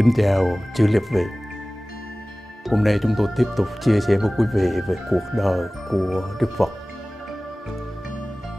Kính chào chư liệt vị. Hôm nay chúng tôi tiếp tục chia sẻ với quý vị về cuộc đời của Đức Phật.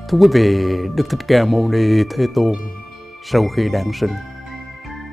Thưa quý vị, Đức Thích Ca Mâu Ni Thế Tôn sau khi đản sinh,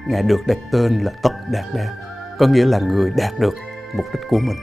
Ngài được đặt tên là Tất Đạt Đa, có nghĩa là người đạt được mục đích của mình.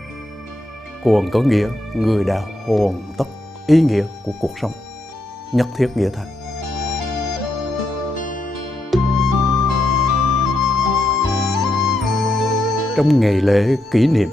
Còn có nghĩa người đã hoàn tất ý nghĩa của cuộc sống, nhất thiết nghĩa thành. Trong ngày lễ kỷ niệm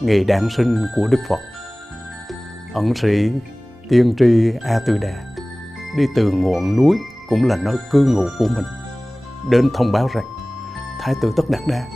ngày đản sinh của Đức Phật. Ẩn sĩ tiên tri A Tư Đà đi từ ngọn núi cũng là nơi cư ngụ của mình đến thông báo rằng Thái tử Tất Đạt Đa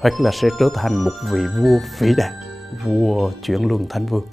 hoặc là sẽ trở thành một vị vua vĩ đại, vua chuyển luân thánh vương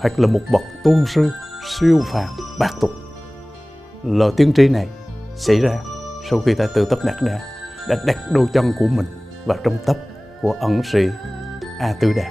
hoặc là một bậc tôn sư siêu phàm bát tục. Lời tiên tri này xảy ra sau khi Thái tử Tất Đạt Đa đã đặt đôi chân của mình vào trong tấp của ẩn sĩ A Tư Đà.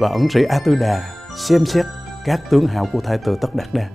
Và ẩn sĩ A Tư Đà xem xét các tướng hào của thái tử Tất Đạt Đa.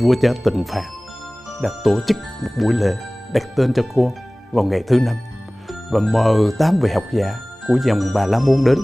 Vua cha Tịnh Phạn đã tổ chức một buổi lễ đặt tên cho cô vào ngày thứ năm và mời tám vị học giả của dòng Bà La Môn đến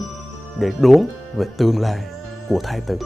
để đoán về tương lai của thái tử.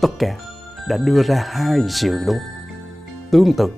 Tất cả đã đưa ra hai dự đoán tương tự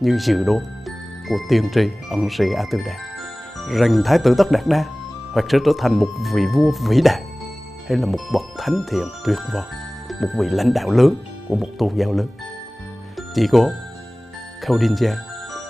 như dự đoán của tiên tri ẩn sĩ A Tư Đà rằng Thái tử Tất Đạt Đa hoặc sẽ trở thành một vị vua vĩ đại hay là một bậc thánh thiện tuyệt vời, một vị lãnh đạo lớn của một tôn giáo lớn. Chỉ có Kaudinja,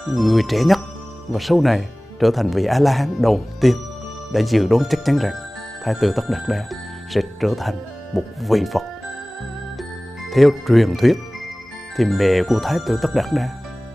người trẻ nhất và sau này trở thành vị A-la-hán đầu tiên đã dự đoán chắc chắn rằng Thái tử Tất Đạt Đa sẽ trở thành một vị Phật. Theo truyền thuyết thì mẹ của Thái tử Tất Đạt Đa,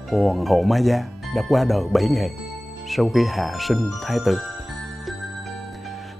Hoàng hậu Maya đã qua đời 7 ngày sau khi hạ sinh thái tử.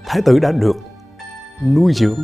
Thái tử đã được nuôi dưỡng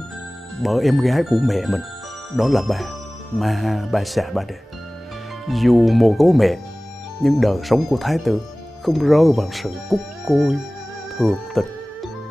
bởi em gái của mẹ mình, đó là bà Ma Ba Xà Ba Đề. Dù mồ côi mẹ, nhưng đời sống của thái tử không rơi vào sự cúc côi, thường tịch,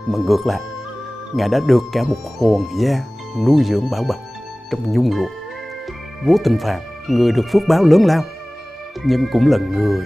mà ngược lại, ngài đã được cả một hoàng gia nuôi dưỡng bảo bọc trong nhung lụa. Vô Tình Phạn, người được phước báo lớn lao, nhưng cũng là người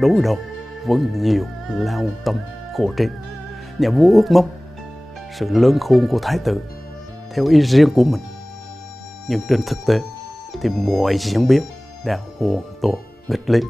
đối đầu với nhiều lao tâm khổ trí. Nhà vua ước mong sự lớn khôn của thái tử theo ý riêng của mình. Nhưng trên thực tế thì mọi diễn biến đã hoàn toàn nghịch lý.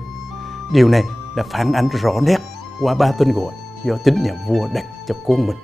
Điều này đã phản ánh rõ nét qua ba tên gọi do chính nhà vua đặt cho con mình.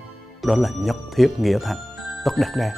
Đó là nhất thiết nghĩa thành, tất đạt đa,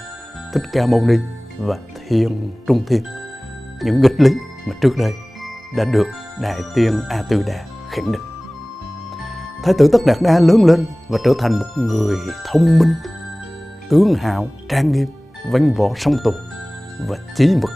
thích ca mâu ni và thiên trung thiên. Những nghịch lý mà trước đây đã được Đại tiên A Tư Đà khẳng định. Thái tử Tất Đạt Đa lớn lên và trở thành một người thông minh, tướng hạo, trang nghiêm, văn võ song tù và chí mực,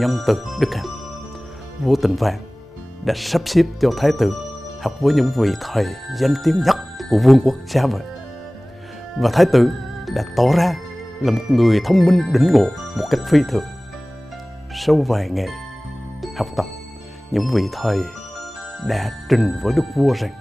nhân từ, đức hạnh. Vua Tình Vàng đã sắp xếp cho Thái tử học với những vị thầy danh tiếng nhất của vương quốc xa vậy Và Thái tử đã tỏ ra là một người thông minh đỉnh ngộ một cách phi thường. Sau vài ngày học tập, những vị thầy đã trình với đức vua rằng,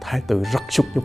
thái tử rất xúc dụng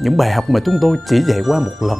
những bài học mà chúng tôi chỉ dạy qua một lần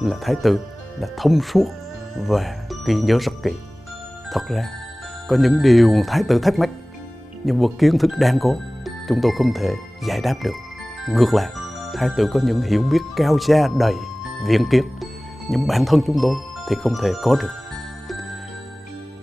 là thái tử đã thông suốt và ghi nhớ rất kỹ. Thật ra, có những điều thái tử thắc mắc, nhưng vượt kiến thức đang có, chúng tôi không thể giải đáp được. Ngược lại, thái tử có những hiểu biết cao xa đầy viễn kiến, nhưng bản thân chúng tôi thì không thể có được.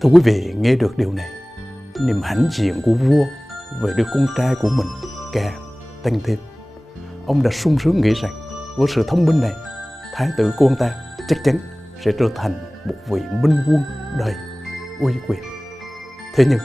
Thưa quý vị, nghe được điều này niềm hãnh diện của vua về đứa con trai của mình càng tăng thêm. Ông đã sung sướng nghĩ rằng với sự thông minh này, thái tử của ông ta chắc chắn sẽ trở thành một vị minh quân đầy uy quyền. Thế nhưng,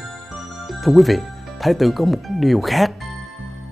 thưa quý vị, thái tử có một điều khác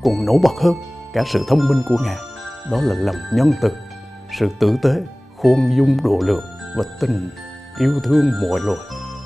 còn nổi bật hơn cả sự thông minh của ngài, đó là lòng nhân từ, sự tử tế, khôn dung độ lượng và tình yêu thương mọi loài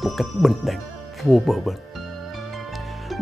một cách bình đẳng vô bờ bến.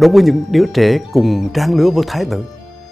Đối với những đứa trẻ cùng trang lứa với thái tử,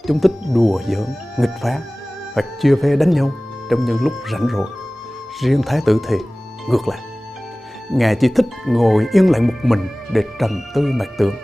chúng thích đùa giỡn, nghịch phá hoặc chia phe đánh nhau trong những lúc rảnh rỗi. Riêng thái tử thì ngược lại. Ngài chỉ thích ngồi yên lặng một mình để trầm tư mặt tượng.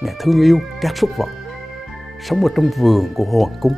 Ngài thương yêu các súc vật, sống ở trong vườn của hoàng cung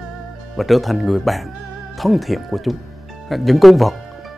và trở thành người bạn thân thiện của chúng. Những con vật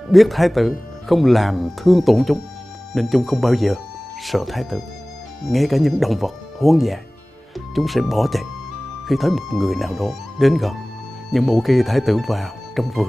biết thái tử không làm thương tổn chúng nên chúng không bao giờ sợ thái tử. Ngay cả những động vật hoang dại chúng sẽ bỏ chạy khi thấy một người nào đó đến gần. Nhưng mỗi khi thái tử vào trong vườn,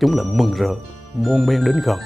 chúng lại mừng rỡ môn men đến gần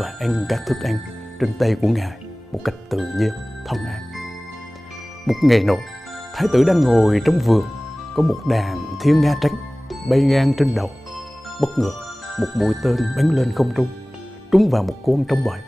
và ăn các thức ăn trên tay của ngài một cách tự nhiên thân an một ngày nọ, thái tử đang ngồi trong vườn, có một đàn thiên nga trắng bay ngang trên đầu. Bất ngờ, một mũi tên bắn lên không trung, trúng vào một con trong bầy.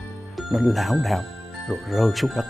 Nó lảo đảo rồi rơi xuống đất.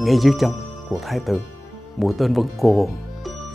Ngay dưới chân của thái tử. Mũi tên vẫn còn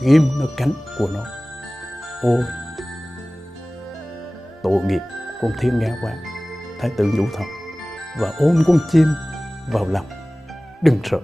ghim nơi cánh của nó. Ôi! Tội nghiệp, con thiên nga quá. Thái tử nhủ thầm, và ôm con chim vào lòng. Đừng sợ,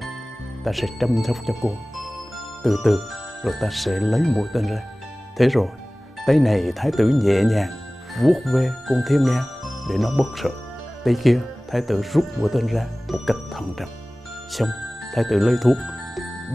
ta sẽ chăm sóc cho cô. Từ từ, rồi ta sẽ lấy mũi tên ra. Thế rồi, tay này thái tử nhẹ nhàng vuốt ve con thiên nga để nó bất sợ. Tay kia, thái tử rút mũi tên ra một cách thận trọng. Xong, thái tử lấy thuốc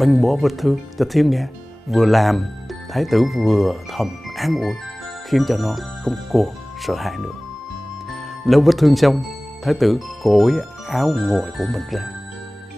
băng bó vết thương cho thiên nga. Vừa làm, thái tử vừa thầm an ủi, khiến cho nó không còn sợ hãi nữa. Lâu vết thương xong, thái tử cởi áo ngồi của mình ra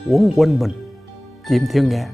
uốn quanh mình chim thiên nga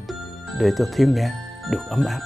để cho thiên nga được ấm áp.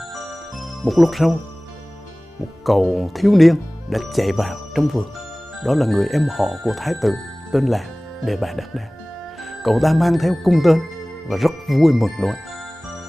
Một lúc sau, một cậu thiếu niên đã chạy vào trong vườn. Đó là người em họ của thái tử, tên là đề bà đạt đa. Cậu ta mang theo cung tên và rất vui mừng nói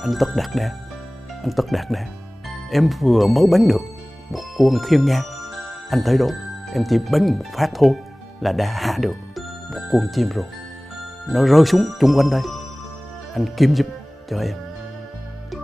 anh tất đạt đa. Anh tất đạt đa, em vừa mới bắn được một con thiên nga. Anh thấy đó, em chỉ bắn một phát thôi là đã hạ được một con chim rồi. Nó rơi xuống chung quanh đây. Anh kiếm giúp cho em.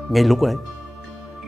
Ngay lúc ấy,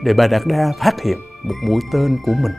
để bà đạt đa phát hiện một mũi tên của mình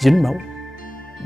dính máu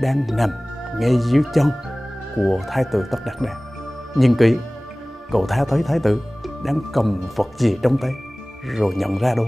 đang nằm ngay dưới chân của thái tử tất đạt đa. Nhìn kỹ, cậu ta thấy thái tử đang cầm vật gì trong tay? Rồi nhận ra đó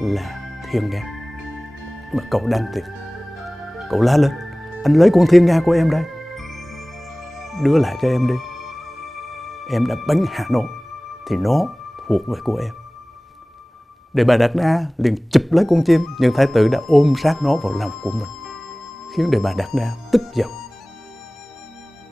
là thiên nga. Mà cậu đang tìm, cậu la lên, anh lấy con thiên nga của em đây, đưa lại cho em đi. Em đã bắn hạ nó, thì nó thuộc về của em. Để bà Đạt Đa liền chụp lấy con chim, nhưng thái tử đã ôm sát nó vào lòng của mình, khiến để bà Đạt Đa tức giận.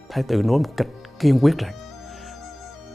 Thái tử nói một cách kiên quyết rằng,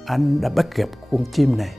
anh đã bắt gặp con chim này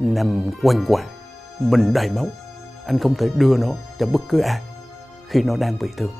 nằm quanh quại mình đầy máu. Anh không thể đưa nó cho bất cứ ai khi nó đang bị thương.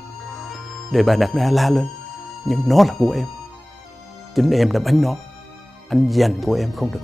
Để bà Đạt Đa la lên, nhưng nó là của em. Chính em đã bắn nó, anh dành của em không được.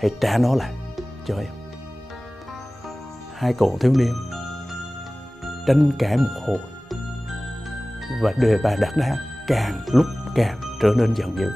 Hãy trả nó lại cho em. Hai cậu thiếu niên tranh cãi một hồi, và đề bà đạt đa càng lúc càng trở nên giận dữ.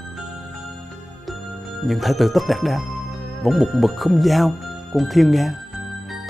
Nhưng thái tử tất đạt đa vẫn một mực không giao con thiên nga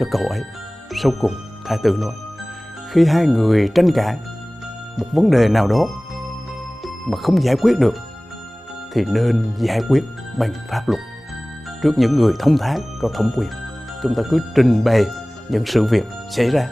cho cậu ấy. Sau cùng, thái tử nói, khi hai người tranh cãi một vấn đề nào đó mà không giải quyết được, thì nên giải quyết bằng pháp luật. Trước những người thông thái có thẩm quyền, chúng ta cứ trình bày những sự việc xảy ra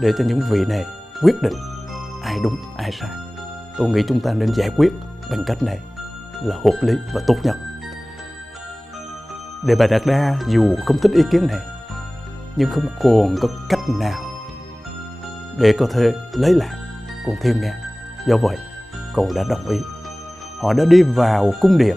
để cho những vị này quyết định ai đúng, ai sai. Tôi nghĩ chúng ta nên giải quyết bằng cách này là hợp lý và tốt nhất để bà đạt đa dù không thích ý kiến này, nhưng không còn có cách nào để có thể lấy lại. Con thiên nga do vậy, cậu đã đồng ý. Họ đã đi vào cung điện,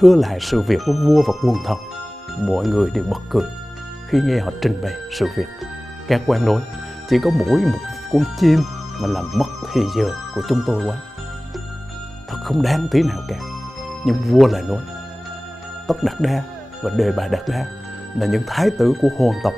thưa lại sự việc của vua và quân thần. Mọi người đều bật cười khi nghe họ trình bày sự việc. Các quan nói, chỉ có mỗi một con chim mà làm mất thì giờ của chúng tôi quá. Thật không đáng tí nào cả. Nhưng vua lại nói, tất đạt đa và đề bà đạt La là những thái tử của hoàng tộc.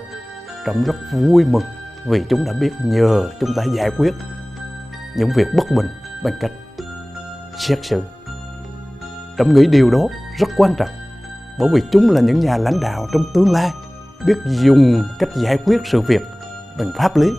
Trẫm rất vui mừng vì chúng đã biết nhờ chúng ta giải quyết những việc bất bình bằng cách xét xử. Trẫm nghĩ điều đó rất quan trọng, bởi vì chúng là những nhà lãnh đạo trong tương lai biết dùng cách giải quyết sự việc bằng pháp lý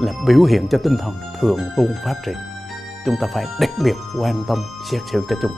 là biểu hiện cho tinh thần thượng tôn pháp trị. Chúng ta phải đặc biệt quan tâm xét xử cho chúng.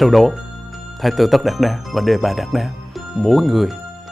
Sau đó thái tử tất đạt đa và đề bà đạt đa, mỗi người,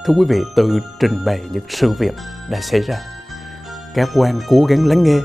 thưa quý vị, tự trình bày những sự việc đã xảy ra. Các quan cố gắng lắng nghe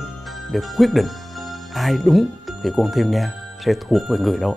để quyết định ai đúng thì con thiên nga sẽ thuộc về người đó.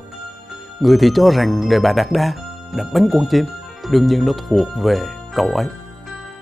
Người thì cho rằng đề bà đạt đa đã bắn con chim, đương nhiên nó thuộc về cậu ấy.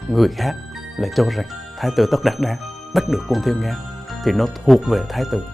Người khác lại cho rằng thái tử tất đạt đa bắt được con thiên nga thì nó thuộc về thái tử.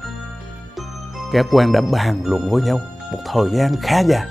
Các quan đã bàn luận với nhau một thời gian khá dài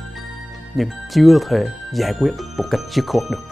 nhưng chưa thể giải quyết một cách dứt khoát được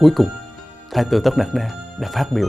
cuối cùng thái tử tất đạt đa đã phát biểu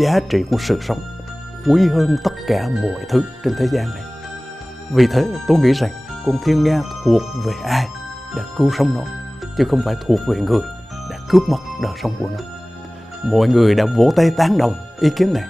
giá trị của sự sống quý hơn tất cả mọi thứ trên thế gian này. Vì thế tôi nghĩ rằng con thiên nga thuộc về ai đã cứu sống nó, chứ không phải thuộc về người đã cướp mất đời sống của nó. Mọi người đã vỗ tay tán đồng ý kiến này.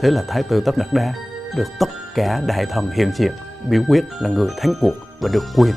Thế là Thái tử Tất Đạt Đa được tất cả đại thần hiện diện biểu quyết là người thắng cuộc và được quyền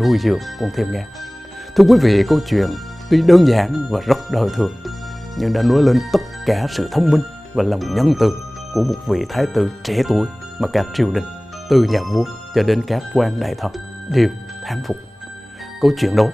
nuôi dưỡng con thiên nga. Thưa quý vị, câu chuyện tuy đơn giản và rất đời thường, nhưng đã nói lên tất cả sự thông minh và lòng nhân từ của một vị thái tử trẻ tuổi mà cả triều đình, từ nhà vua cho đến các quan đại thần đều thán phục. Câu chuyện đó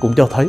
cũng cho thấy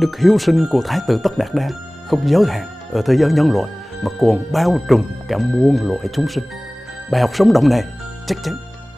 đức hiếu sinh của thái tử Tất Đạt Đa không giới hạn ở thế giới nhân loại mà còn bao trùm cả muôn loại chúng sinh. Bài học sống động này chắc chắn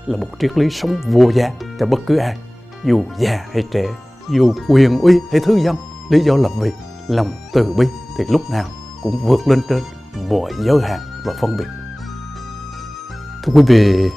là một triết lý sống vô giá cho bất cứ ai, dù già hay trẻ, dù quyền uy hay thứ dân. Lý do là vì lòng từ bi thì lúc nào cũng vượt lên trên mọi giới hạn và phân biệt. Thưa quý vị,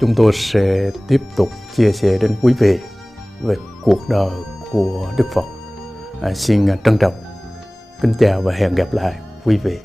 chúng tôi sẽ tiếp tục chia sẻ đến quý vị về cuộc đời của Đức Phật. À, xin trân trọng kính chào và hẹn gặp lại quý vị